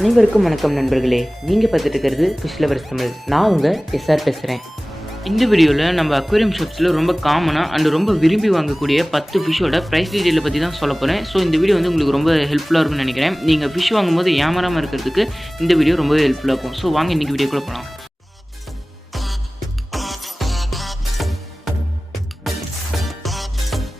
அனைவருக்கும் வணக்கம் நண்பர்களே. நீங்கள் பார்த்துட்டு இருக்கிறது ஃபிஷ் லவர்ஸ் தமிழ். நான் உங்கள் எஸ்ஆர் பேசுகிறேன் இந்த வீடியோவில் நம்ம அக்வேரியம் ஷாப்ஸில் ரொம்ப காமனாக அண்ட் ரொம்ப விரும்பி வாங்கக்கூடிய பத்து ஃபிஷ்ஷோட ப்ரைஸ் டீட்டெயிலை பற்றி தான் சொல்ல போகிறேன் ஸோ இந்த வீடியோ வந்து உங்களுக்கு ரொம்ப ஹெல்ப்ஃபுல்லாக இருக்கும்னு நினைக்கிறேன். நீங்கள் ஃபிஷ் வாங்கும்போது ஏமாறாமல் இருக்கிறதுக்கு இந்த வீடியோ ரொம்பவே ஹெல்ப்ஃபுல்லாக இருக்கும். ஸோ வாங்க இன்றைக்கி வீடியோக்குள்ளே போகலாம்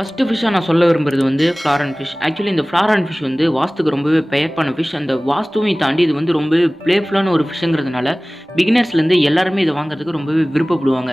ஃபஸ்ட்டு ஃபிஷ்ஷாக நான் சொல்ல விரும்புறது வந்து ஃப்ளாரன் ஃபிஷ் ஆக்சுவலி இந்த ஃப்ளாரன் ஃபிஷ் வந்து வாஸ்துக்கு ரொம்பவே பெயர்ப்பான ஃபிஷ் அந்த வாஸ்துவையும் தாண்டி இது வந்து ரொம்பவே ப்ளேஃபுல்லான ஒரு ஃபிஷ்ஷுங்கிறதுனால பிகினர்ஸ்லேருந்து எல்லாருமே இதை வாங்குறதுக்கு ரொம்பவே விருப்பப்படுவாங்க.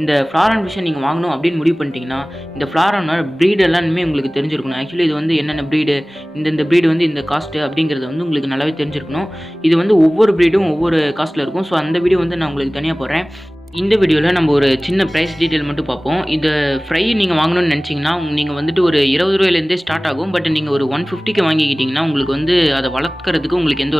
இந்த ஃப்ளாரன் ஃபிஷ்ஷை நீங்கள் வாங்கணும் அப்படின்னு முடிவு பண்ணிட்டீங்கன்னா இந்த ஃப்ளாரனோட ப்ரீடு எல்லாமே உங்களுக்கு தெரிஞ்சிருக்கணும். ஆக்சுவலி இது வந்து என்னென்ன ப்ரீடு இந்த இந்த ப்ரீடு வந்து இந்த காஸ்ட்டு அப்படிங்கிறது வந்து உங்களுக்கு நல்லாவே தெரிஞ்சிருக்கணும். இது வந்து ஒவ்வொரு ப்ரீடும் ஒவ்வொரு காஸ்ட்டில் இருக்கும். ஸோ அந்த வீடியோ வந்து நான் உங்களுக்கு தனியாக போடுறேன். இந்த வீடியோவில் நம்ம ஒரு சின்ன ப்ரைஸ் டீட்டெயில் மட்டும் பார்ப்போம். இந்த ஃப்ரை நீங்கள் வாங்கணும்னு நினச்சிங்கன்னா நீங்கள் வந்துட்டு ஒரு இருபது ரூபாயிலேருந்தே ஸ்டார்ட் ஆகும். பட் நீங்கள் ஒரு ஒன் ஃபிஃப்டிக்கு வாங்கிக்கிட்டிங்கன்னா உங்களுக்கு வந்து அதை வளர்க்குறதுக்கு உங்களுக்கு எந்த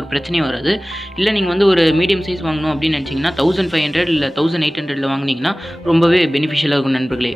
ஒரு பிரச்சனையும் வராது. இல்லை நீங்கள் வந்து ஒரு மீடியம் சைஸ் வாங்கணும் அப்படின்னு நினச்சிங்கன்னா தௌசண்ட் ஃபைவ் ஹண்ட்ரட் இல்லை தௌசண்ட் எயிட் ஹண்ட்ரடில் வாங்கினீங்கன்னா ரொம்பவே பெனிஃபிஷியலாக இருக்கும் நண்பர்களே.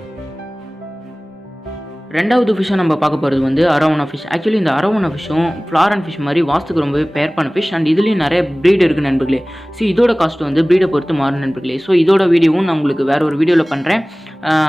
ரெண்டாவது ஃபிஷ்ஷாக நம்ம பார்க்க போகிறது வந்து அரவணா ஃபிஷ் ஆக்சுவலி இந்த அரவணா ஃபிஷ்ஷும் ஃப்ளாரன் ஃபிஷ் மாதிரி வாஸ்துக்கு ரொம்பவே பேர்ப்பான ஃபிஷ் அண்ட் இதுலேயும் நிறைய ப்ரீட் இருக்குது நண்பர்களே. ஸோ இதோட காஸ்ட் வந்து ப்ரீடை பொறுத்து மாறும் நண்பர்களே. ஸோ இதோட வீடியோவும் நான் உங்களுக்கு வேறு ஒரு வீடியோவில் பண்ணுறேன்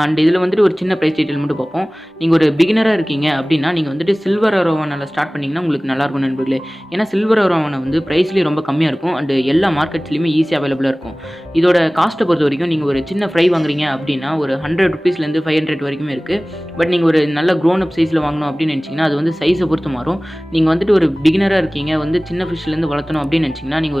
அண்ட் இதில் வந்துட்டு ஒரு சின்ன ப்ரைஸ் டீட்டெயில் மட்டும் பார்ப்போம். நீங்கள் ஒரு பிகினராக இருக்கீங்க அப்படின்னா நீங்கள் வந்துட்டு சில்வர் அரவணாவில் ஸ்டார்ட் பண்ணிங்கன்னா உங்களுக்கு நல்லாயிருக்கும் நண்பர்களே. ஏன்னா சில்வர் அரவணை வந்து ப்ரைஸ்லேயும் ரொம்ப கம்மியாக இருக்கும். அண்ட் எல்லா மார்க்கெட்ஸ்லையுமே ஈஸியாக அவைலபிளாக இருக்கும். இதோட காஸ்ட்டை பொறுத்த வரைக்கும் நீங்கள் ஒரு சின்ன ஃப்ரை வாங்குறீங்க அப்படின்னா ஒரு ஹண்ட்ரட் ருபீஸ்லேருந்து ஃபைவ் ஹண்ட்ரட் வரைக்குமே இருக்குது பட் நீங்கள் ஒரு நல்ல க்ரோன் அப் சைஸில் வாங்கணும் அப்படின்னு நினச்சிங்கன்னா அது வந்து சைஸை பொறுத்து மாறும். நீங்கள் வந்துட்டு ஒரு பிகினராக இருக்கீங்க வந்து சின்ன ஃபிஷ்லேருந்து வளர்த்தணும் அப்படின்னு நினச்சிங்கன்னா நீங்கள்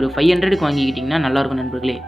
ஒரு ஃபைவ் ஹண்ட்ரடுக்கு வாங்கிக்கிட்டிங்கன்னா நல்லாயிருக்கும் நண்பர்களே.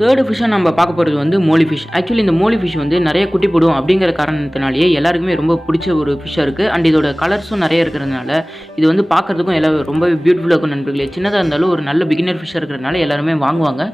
தேர்டு ஃபிஷ்ஷாக நம்ம பார்க்க போகிறது வந்து மோலி ஃபிஷ் ஆக்சுவலி இந்த மோலி ஃபிஷ் வந்து நிறைய குட்டி போடும் அப்படிங்கிற காரணத்தினாலேயே எல்லாருக்குமே ரொம்ப பிடிச்ச ஒரு ஃபிஷ்ஷாக இருக்குது அண்ட் இதோட கலர்ஸும் நிறைய இருக்கிறதுனால இது வந்து பார்க்குறதுக்கும் எல்லா ரொம்ப பியூட்டிஃபுல்லாக இருக்கும் நண்பர்களே. சின்னதாக இருந்தாலும் ஒரு நல்ல பிகினர் ஃபிஷ்ஷாக இருக்கிறதுனால எல்லாருமே வாங்குவாங்க.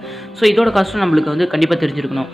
ஸோ இதோட காஸ்ட்டும் நம்மளுக்கு வந்து கண்டிப்பாக தெரிஞ்சிருக்கணும்.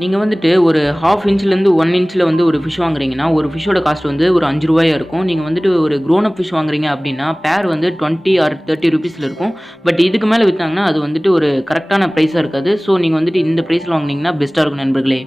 நீங்கள் வந்துட்டு ஒரு ஹாஃப் இன்ச்லேருந்து ஒன் இன்ச்சில் வந்து ஒரு ஃபிஷ் வாங்குறீங்கன்னா ஒரு ஃபிஷ்ஷோட காஸ்ட் வந்து ஒரு அஞ்சு ரூபாயாக இருக்கும். நீங்கள் வந்துட்டு ஒரு க்ரோன் அப் ஃபிஷ் வாங்குறீங்க அப்படின்னா பேர் வந்து டுவெண்ட்டி ஆர் தேர்ட்டி ருபீஸில் இருக்கும். பட் இதுக்கு மேலே விற்றாங்கன்னா அது வந்துட்டு ஒரு கரெக்டான ப்ரைஸாக இருக்காது. ஸோ நீங்கள் வந்துட்டு இந்த ப்ரைஸில் வாங்கினீங்கன்னா பெஸ்ட்டாக இருக்கும் நண்பர்களே.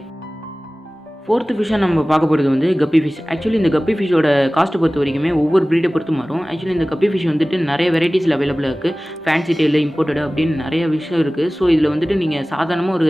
ஃபோர்த்து ஃபிஷ்ஷாக நம்ம பார்க்க போகிறது வந்து கப்பி ஃபிஷ் ஆக்சுவலி இந்த கப்பி ஃபிஷ்ஷோட காஸ்ட்டை பொறுத்த வரைக்குமே ஒவ்வொரு ப்ரீடை பொறுத்து மாறும். ஆக்சுவலி இந்த கப்பி ஃபிஷ் வந்துட்டு நிறைய வெரைட்டிஸில் அவைலபிளாக இருக்குது ஃபேன்சி டெயில் இம்போர்ட்டடு அப்படின்னு நிறைய விஷயம் இருக்குது ஸோ இதில் வந்துட்டு நீங்கள் சாதாரணமாக ஒரு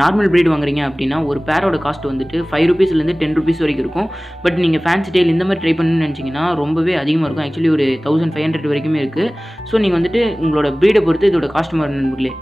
நார்மல் ப்ரீட் வாங்குறீங்க அப்படின்னா ஒரு பேரோட காஸ்ட் வந்துட்டு ஃபைவ் ருபீஸ்லேருந்து டென் ருபீஸ் வரைக்கும் இருக்கும். பட் நீங்கள் ஃபேன்சி டெயில் இந்த மாதிரி ட்ரை பண்ணணும்னு நினச்சிங்கன்னா ரொம்பவே அதிகமாக இருக்கும். ஆக்சுவலி ஒரு தௌசண்ட் ஃபைவ் ஹண்ட்ரட் வரைக்குமே இருக்குது ஸோ நீங்கள் வந்துட்டு உங்களோட ப்ரீடை பொறுத்து இதோட காஸ்ட் மாறும் நண்பர்களே.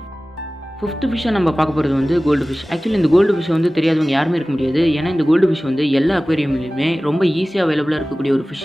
ஃபிஃப்த்து ஃபிஷ்ஷாக நம்ம பார்க்க போகிறது வந்து கோல்டு ஃபிஷ் ஆக்சுவலி இந்த கோல்டு ஃபிஷ் வந்து தெரியாதவங்க யாருமே இருக்க முடியாது. ஏன்னா இந்த கோல்டு ஃபிஷ் வந்து எல்லா அக்வேரியம்லையுமே ரொம்ப ஈஸியாக அவைலபிளாக இருக்கக்கூடிய ஒரு ஃபிஷ்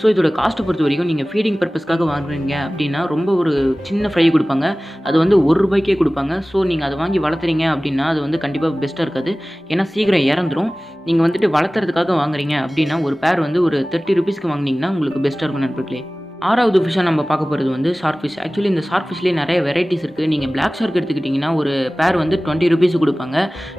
ஸோ இதோட காஸ்ட்டை பொறுத்த வரைக்கும் நீங்கள் ஃபீடிங் பர்பஸ்க்காக வாங்குறீங்க அப்படின்னா ரொம்ப ஒரு சின்ன ஃப்ரை கொடுப்பாங்க. அது வந்து ஒரு ரூபாய்க்கே கொடுப்பாங்க. ஸோ நீங்கள் அதை வாங்கி வளர்த்துறீங்க அப்படின்னா அது வந்து கண்டிப்பாக பெஸ்ட்டாக இருக்காது. ஏன்னா சீக்கிரம் இறந்துரும். நீங்கள் வந்துட்டு வளர்த்துறதுக்காக வாங்குறீங்க அப்படின்னா ஒரு பேர் வந்து ஒரு தேர்ட்டி ருபீஸ்க்கு வாங்கினீங்கன்னா உங்களுக்கு பெஸ்ட்டாக இருக்கும் நண்பர்களே. ஆறாவது ஃபிஷ்ஷாக நம்ம பார்க்க போகிறது வந்து ஷார்க் ஃபிஷ் ஆக்சுவலி இந்த ஷார்க் ஃபிஷ்லேயே நிறைய வெரைட்டிஸ் இருக்குது நீங்கள் பிளாக் ஷார்க் எடுத்துக்கிட்டிங்கன்னா ஒரு பேர் வந்து டுவெண்ட்டி ருபீஸ் கொடுப்பாங்க.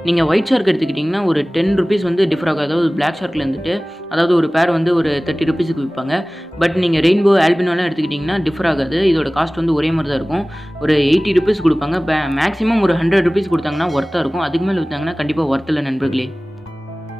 நீங்கள் ஒயிட் ஷார்க் எடுத்துக்கிட்டிங்கன்னா ஒரு டென் ருபீஸ் வந்து டிஃபர் ஆகும் அதாவது பிளாக் ஷார்க்கில் இருந்துட்டு அதாவது ஒரு பேர் வந்து ஒரு தேர்ட்டி ருபீஸுக்கு விற்பாங்க பட் நீங்கள் ரெயின்போ ஆல்பினோலாம் எடுத்துக்கிட்டிங்கன்னா டிஃபர் ஆகாது. இதோட காஸ்ட் வந்து ஒரே மாதிரி தான் இருக்கும். ஒரு எயிட்டி ருபீஸ் கொடுப்பாங்க. மேக்ஸிமம் ஒரு ஹண்ட்ரட் ருபீஸ் கொடுத்தாங்கன்னா ஒர்த்தாக இருக்கும். அதுக்கு மேலே விற்றாங்கன்னா கண்டிப்பாக ஒர்த்தில் நண்பர்களே.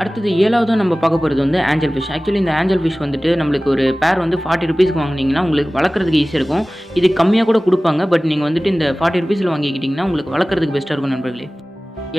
அடுத்தது ஏழாவதும் நம்ம பார்க்க போகிறது வந்து ஆஞ்சல் ஃபிஷ் ஆக்சுவலி இந்த ஆஞ்சல் ஃபிஷ் வந்துட்டு நம்மளுக்கு ஒரு பேர் வந்து ஃபார்ட்டி ருபீஸ்க்கு வாங்கினீங்கன்னா உங்களுக்கு வளர்க்குறதுக்கு ஈஸியாக இருக்கும். இது கம்மியாக கூட கொடுப்பாங்க பட் நீங்கள் வந்துட்டு இந்த ஃபார்ட்டி ருபீஸில் வாங்கிக்கிட்டிங்கன்னா உங்களுக்கு வளர்க்குறதுக்கு பெஸ்ட்டாக இருக்கும் நண்பர்களே.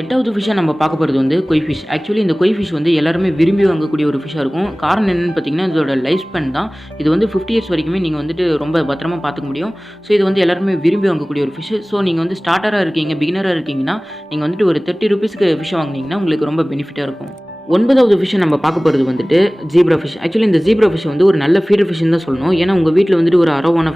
எட்டாவது ஃபிஷ்ஷாக நம்ம பார்க்க போகிறது வந்து கொய் ஃபிஷ் ஆக்சுவலி இந்த கொய் ஃபிஷ் வந்து எல்லாருமே விரும்பி வாங்கக்கூடிய ஒரு ஃபிஷ்ஷாக இருக்கும். காரணம் என்னென்னு பார்த்தீங்கன்னா இதோட லைஃப் ஸ்பென் தான். இது வந்து ஃபிஃப்டி இயர்ஸ் வரைக்குமே நீங்கள் வந்துட்டு ரொம்ப பத்திரமா பார்த்துக்க முடியும். ஸோ இது வந்து எல்லாருமே விரும்பி வாங்கக்கூடிய ஒரு ஃபிஷ் ஸோ நீங்கள் வந்து ஸ்டார்டராக இருக்கீங்க பிகினராக இருக்கீங்கன்னா நீங்கள் வந்துட்டு ஒரு தேர்ட்டி ருபீஸ்க்கு ஃபிஷ் வாங்கினீங்கன்னா உங்களுக்கு ரொம்ப பெனிஃபிட்டாக இருக்கும். ஒன்பதாவது ஃபிஷ்ஷை நம்ம பார்க்க போகிறது வந்துட்டு ஜீப்ரா ஃபிஷ் ஆக்சுவலி இந்த ஜீப்ரா ஃபிஷ் வந்து ஒரு நல்ல ஃபீடர் ஃபிஷ்னு தான் சொல்லணும். ஏன்னா உங்கள் வீட்டில் வந்துட்டு ஒரு அரவான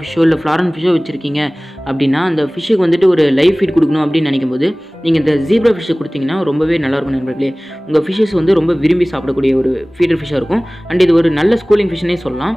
ஃபிஷ்ஷோ இல்லை ஃப்ளாரன் ஃபிஷ்ஷோ வச்சுருக்கீங்க அப்படின்னா அந்த ஃபிஷ்ஷுக்கு வந்துட்டு ஒரு லைஃப் ஃபீட் கொடுக்கணும் அப்படின்னு நினைக்கும் போது நீங்கள் இந்த ஜீப்ரா ஃபிஷ்ஷை கொடுத்தீங்கன்னா ரொம்பவே நல்லாயிருக்கும் நண்பர்களே. உங்கள் ஃபிஷ்ஷஸ் வந்து ரொம்ப விரும்பி சாப்பிடக்கூடிய ஒரு ஃபீடர் ஃபிஷ்ஷாக இருக்கும். அண்ட் இது ஒரு நல்ல ஸ்கூலிங் ஃபிஷ்னே சொல்லலாம்.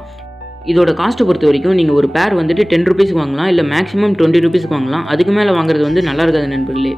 இதோட காஸ்ட்டை பொறுத்த வரைக்கும் நீங்கள் ஒரு பேர் வந்துட்டு டென் ருபீஸ்க்கு வாங்கலாம் இல்லை மேக்ஸிமம் டுவெண்ட்டி ருபீஸ்க்கு வாங்கலாம். அதுக்கு மேலே வாங்குறது வந்து நல்லா இருக்காது நண்பர்களே.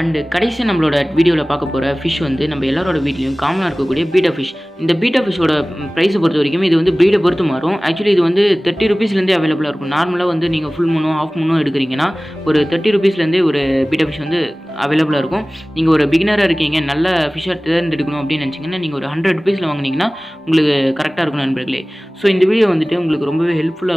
அண்டு கடைசி நம்மளோட வீடியோவில் பார்க்க போகிற ஃபிஷ் வந்து நம்ம எல்லாரோட வீட்லேயும் காமனாக இருக்கக்கூடிய பீட்டா ஃபிஷ் இந்த பீட்டா ஃபிஷோட ப்ரைஸை பொறுத்த வரைக்கும் இது வந்து ப்ரீடை பொறுத்து மாறும். ஆக்சுவலி இது வந்து தேர்ட்டி ருபீஸ்லேருந்தே அவைலபிளாக இருக்கும். நார்மலாக வந்து நீங்கள் ஃபுல் மூணும் ஆஃப் மூணும் எடுக்கிறீங்கன்னா ஒரு தேர்ட்டி ருபீஸ்லேருந்தே ஒரு பீட்டா ஃபிஷ் வந்து அவைலபிளாக இருக்கும். நீங்கள் ஒரு பிகினராக இருக்கீங்க நல்ல ஃபிஷ்ஷாக தேர்ந்தெடுக்கணும் அப்படின்னு நினச்சிங்கன்னா நீங்கள் ஒரு ஹண்ட்ரட் ருபீஸில் வாங்குனீங்கன்னா உங்களுக்கு கரெக்டாக இருக்கும் நண்பர்களே. ஸோ இந்த வீடியோ வந்துட்டு உங்களுக்கு ரொம்பவே ஹெல்ப்ஃபுல்லாக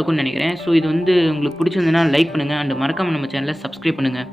இருக்கும்னு நினைக்கிறேன். ஸோ இது வந்து உங்களுக்கு பிடிச்சிருந்ததுன்னா லைக் பண்ணுங்கள் அண்ட் மறக்காமல் நம்ம சேனலை சப்ஸ்கிரைப் பண்ணுங்கள்